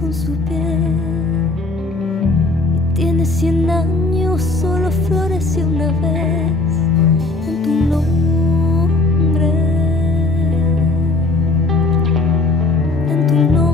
con su piel. Y tiene cien años, solo floreció una vez en tu nombre. En tu nombre.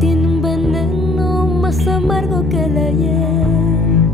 Tiene un veneno más amargo que la hiel.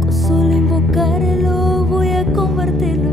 Con solo invocarlo voy a convertirlo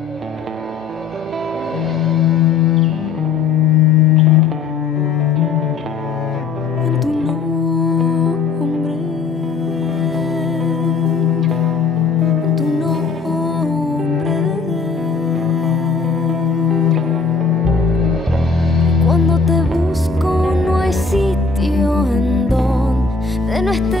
no esté